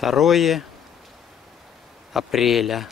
2 апреля.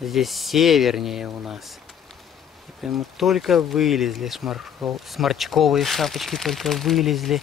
Здесь севернее у нас. И прямо только вылезли сморков... сморчковые шапочки, только вылезли.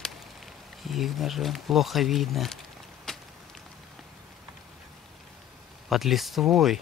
Их даже плохо видно. Под листвой.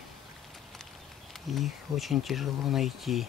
Их очень тяжело найти.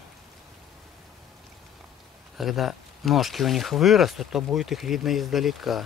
Когда ножки у них вырастут, то будет их видно издалека.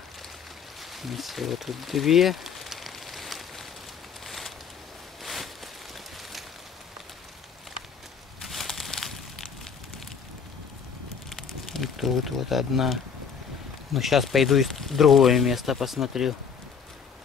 Всего тут две. И тут вот одна. Ну, сейчас пойду в другое место посмотрю.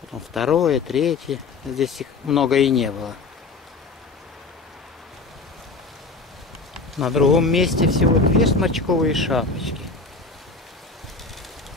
Потом второе, третье. Здесь их много и не было. На другом месте всего две сморчковые шапочки.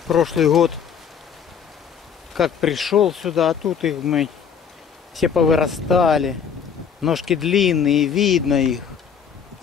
Прошлый год как пришел сюда, а тут их мы все повырастали. Ножки длинные, видно их.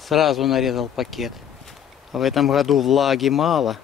Сразу нарезал пакет. В этом году влаги мало.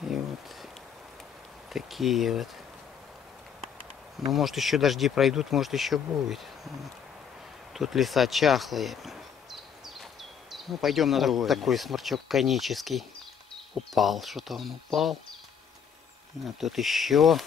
И вот такие вот. Ну, может, еще дожди пройдут, может, еще будет. Тут леса чахлые. Ну, пойдем на вот другой. такой сморчок конический. Упал, что-то он упал. А тут еще,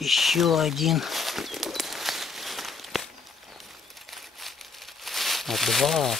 еще один. А два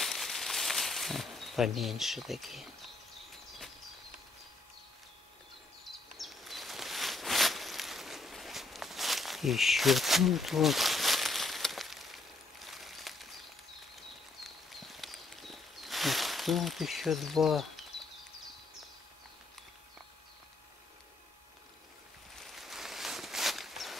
поменьше такие. Еще тут вот. Тут еще два.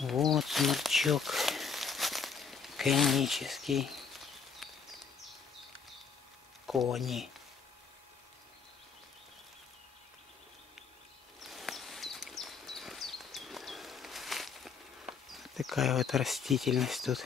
Вот сморчок конический. Кони. Такая вот растительность тут.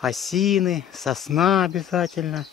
Осины, сосна обязательно.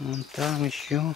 Вон там еще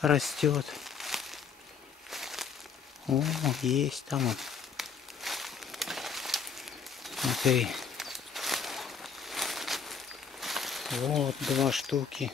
растет. О, есть там он. Смотри. Вот два штуки.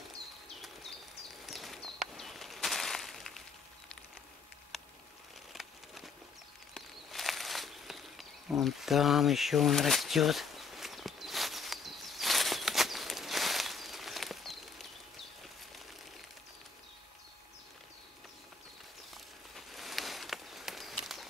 Вон там еще он растет.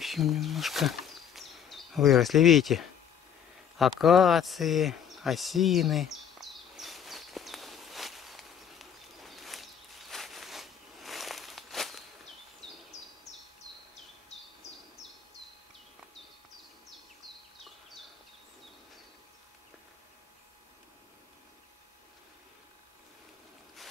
Еще немножко выросли, видите? Акации, осины.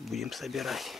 Будем собирать.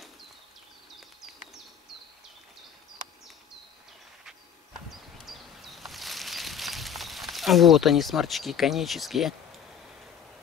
Вот они, сморчки конические.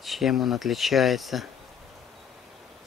Чем он отличается?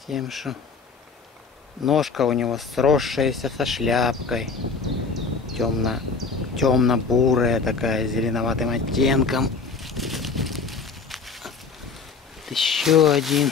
Тем, что ножка у него сросшаяся со шляпкой. Темно, темно-бурая такая, с зеленоватым оттенком. еще один.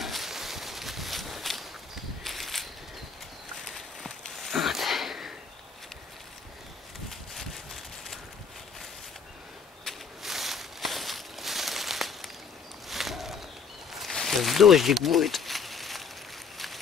Сейчас дождик будет.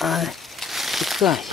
А, текать.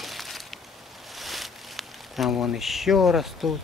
Там вон еще растут.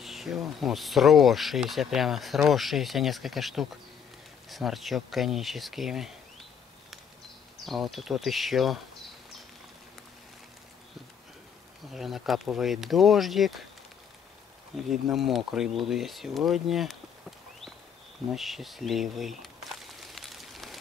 Еще. Вот сросшиеся прямо, сросшиеся несколько штук. Сморчок коническими. А вот тут вот еще. Уже накапывает дождик. Видно, мокрый буду я сегодня. Но счастливый.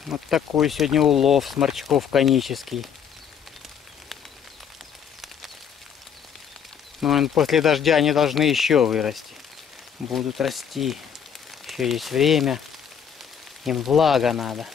Вот такой сегодня улов сморчков конический. Но ну, после дождя они должны еще вырасти. Будут расти. Еще есть время. Им влага надо.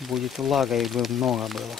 будет влага и бы много было.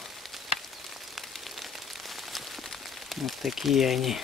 Вот такие они.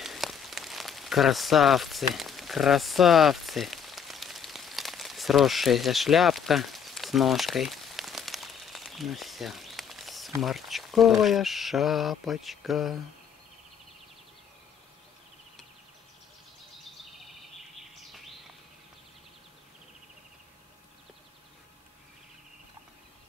Красавцы. Красавцы. Сросшаяся шляпка с ножкой. Ну все. Сморчковая шапочка.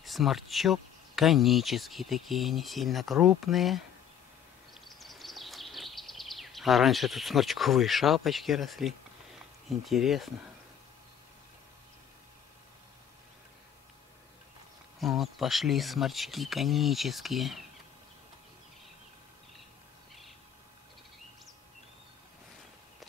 Сморчок конические такие, не сильно крупные. А раньше тут сморчковые шапочки росли. Интересно. Вот пошли сморчки конические.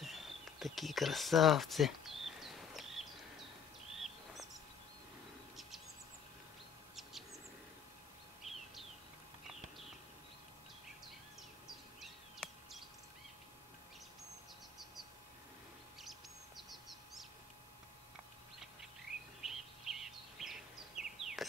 Так, такие красавцы.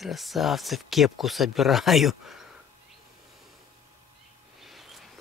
Красавцы, в кепку собираю.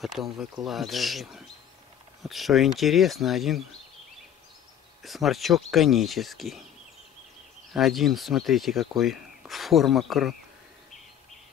Потом выкладываю. Вот что интересно, один сморчок конический. Один, смотрите, какой форма,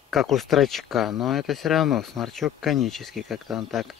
как у строчка. Но это все равно сморчок конический, как-то он так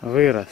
вырос.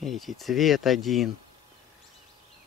Видите, цвет один.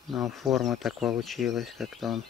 Но форма так получилась, как-то он...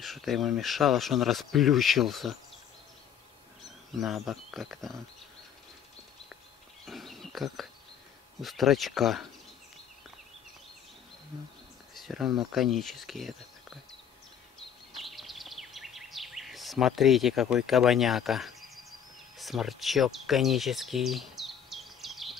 Что-то ему мешало, что он расплющился на бок как-то он. Как у строчка. Ну, Все равно конический такой. Смотрите, какой кабаняка. Сморчок конический.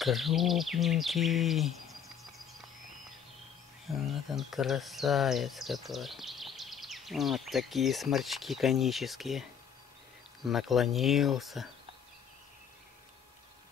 Крупненький. Вот он красавец какой. Вот такие сморчки конические. Наклонился.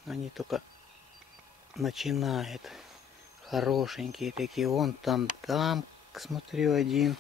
Они только начинают. Хорошенькие такие. Вон там, там, смотрю, один.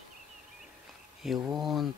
И вон.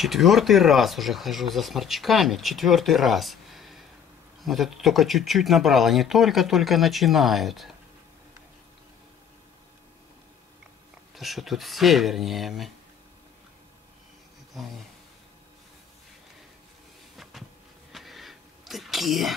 Четвертый раз уже хожу за сморчками. Четвертый раз. Вот это только чуть-чуть набрал. Они только-только начинают. То что тут севернее. Такие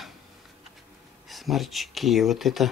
сморчки. Вот это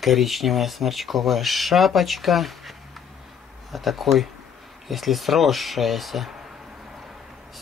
коричневая сморчковая шапочка. А такой, если сросшаяся,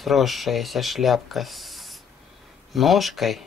сросшаяся шляпка с ножкой,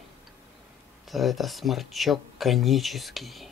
то это сморчок конический.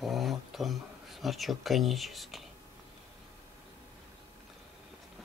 Вот он, сморчок конический.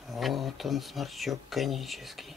Вот он, сморчок конический.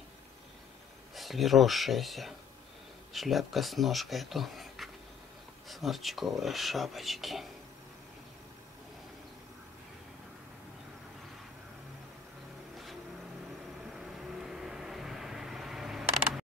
Слиросшаяся шляпка с ножкой, а то сморчковые шапочки.